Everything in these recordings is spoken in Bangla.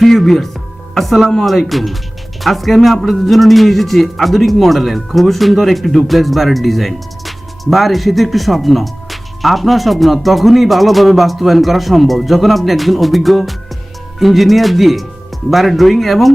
প্রিয় বিয়ার্স আসসালামু আলাইকুম। আজকে আমি আপনাদের জন্য নিয়ে এসেছি আধুনিক মডেলের খুবই সুন্দর একটি ডুপ্লেক্স বাড়ির ডিজাইন। বাড়ি সেটি একটি স্বপ্ন। আপনার স্বপ্ন তখনই ভালোভাবে বাস্তবায়ন করা সম্ভব যখন আপনি একজন অভিজ্ঞ ইঞ্জিনিয়ার দিয়ে বাড়ির ড্রয়িং এবং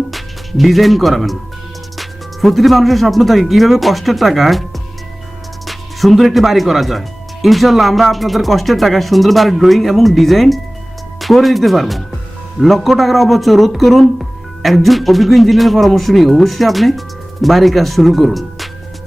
ডিজাইন করাবেন। প্রতিটি মানুষের স্বপ্ন থাকে কীভাবে কষ্টের টাকায় সুন্দর একটি বাড়ি করা যায়। ইনশাল্লাহ আমরা আপনাদের কষ্টের টাকায় সুন্দর বাড়ির ড্রয়িং এবং ডিজাইন করে দিতে পারব। লক্ষ টাকার অবচয় রোধ করুন। একজন অভিজ্ঞ ইঞ্জিনিয়ারের পরামর্শ নিয়ে অবশ্যই আপনি বাড়ির কাজ শুরু করুন।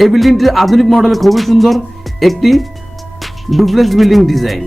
এই বিল্ডিংটি আধুনিক মডেলে খুবই সুন্দর একটি ডুপ্লেক্স বিল্ডিং ডিজাইন।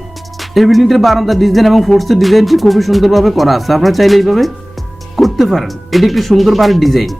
এই বিল্ডিংটির বারান্দার ডিজাইন এবং ফোর্সের ডিজাইনটি খুবই সুন্দরভাবে করা আছে। আপনারা চাইলে এইভাবে করতে পারেন। এটি একটি সুন্দর বাড়ির ডিজাইন।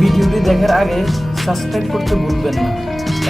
ভিডিওটি দেখার আগে সাবস্ক্রাইব করতে ভুলবেন না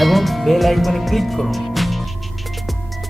এবং বেল আইকনে ক্লিক করুন।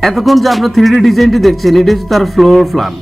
এতক্ষণ যে আপনার থ্রি ডিজাইনটি দেখছেন এটি হচ্ছে তার ফ্লোর প্ল্যান।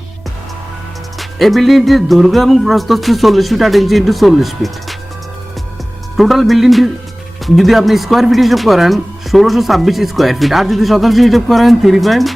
এই বিল্ডিংটির দৈর্ঘ্য এবং প্রস্থ হচ্ছে চল্লিশ ফিট আট ইঞ্চি ইন্টু চল্লিশ ফিট। টোটাল বিল্ডিংটি যদি আপনি স্কোয়ার ফিট হিসাব করেন, ষোলোশো ছাব্বিশ স্কোয়ার ফিট আর যদি শতাংশ হিসাব করেন থ্রি পয়েন্ট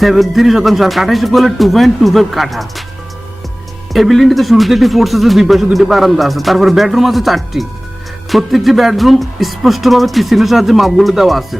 সেভেন থ্রি শতাংশ। আর কাঠা হিসেব করলে টু পয়েন্ট টু ফাইভ কাঠা। এই বিল্ডিংটিতে শুরুতে একটি ফোর্স আছে, দুই পাশে দুটি বারান্দা আছে। তারপরে বেডরুম আছে চারটি। প্রত্যেকটি বেডরুম স্পষ্টভাবে কিচেনের সাহায্যে মাপগুলো দেওয়া আছে।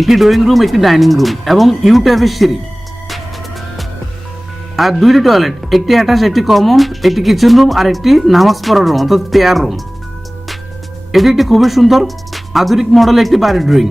একটি ড্রয়িং রুম একটি ডাইনিং রুম এবং ইউ টাইপের সিঁড়ি। আর দুইটি টয়লেট একটি অ্যাটাচ একটি কমন একটি কিচেন রুম আর একটি নামাজ পড়ার রুম অর্থাৎ পেয়ার রুম এটি একটি খুবই সুন্দর, আধুনিক মডেলের একটি বাড়ি ড্রয়িং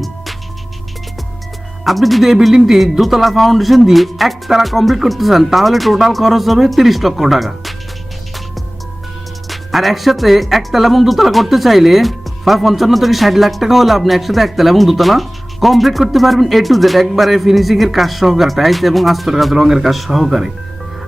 আপনি যদি এই বিল্ডিংটি দোতলা ফাউন্ডেশন দিয়ে একতলা কমপ্লিট করতে চান, তাহলে টোটাল খরচ হবে তিরিশ লক্ষ টাকা। আর একসাথে একতলা এবং দোতলা করতে চাইলে প্রায় পঞ্চান্ন থেকে ষাট লাখ টাকা হলে আপনি একসাথে একতলা এবং দোতলা কমপ্লিট করতে পারবেন এ টু জেড একবারে ফিনিশিংয়ের কাজ সহকারে টাইলস এবং আস্তর কাজ রঙের কাজ সহকারে।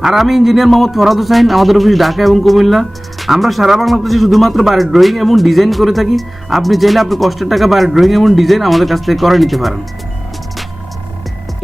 আর আমি ইঞ্জিনিয়ার মোহাম্মদ ফরাদ হোসাইন, আমাদের অফিস ঢাকা এবং কুমিল্লা। আমরা সারা বাংলাদেশে শুধুমাত্র বাড়ির ড্রয়িং এবং ডিজাইন করে থাকি। আপনি চাইলে আপনি কষ্টের টাকা বাড়ির ড্রয়িং এবং ডিজাইন আমাদের কাছ থেকে করে নিতে পারেন।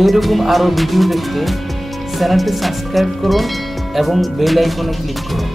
এইরকম আরও ভিডিও দেখতে চ্যানেলটি সাবস্ক্রাইব করুন এবং বেল আইকনে ক্লিক করুন